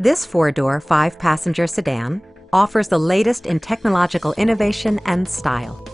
This four-door, five-passenger sedan offers the latest in technological innovation and style.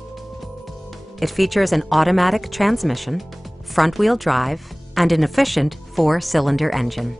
It features an automatic transmission, front-wheel drive, and an efficient four-cylinder engine.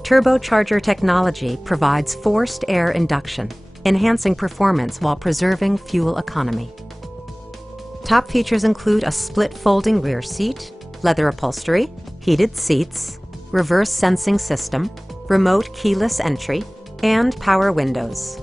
Turbocharger technology provides forced air induction, enhancing performance while preserving fuel economy. Top features include a split folding rear seat, leather upholstery, heated seats, reverse sensing system, remote keyless entry, and power windows.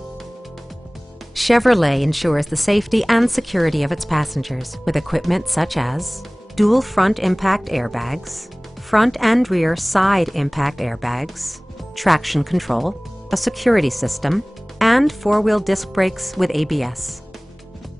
Chevrolet ensures the safety and security of its passengers with equipment such as dual front impact airbags, front and rear side impact airbags, traction control, a security system, and four-wheel disc brakes with ABS.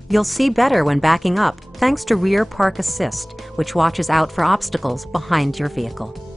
You'll see better when backing up thanks to Rear Park Assist, which watches out for obstacles behind your vehicle.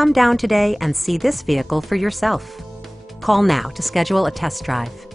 Come down today and see this vehicle for yourself. Call now to schedule a test drive.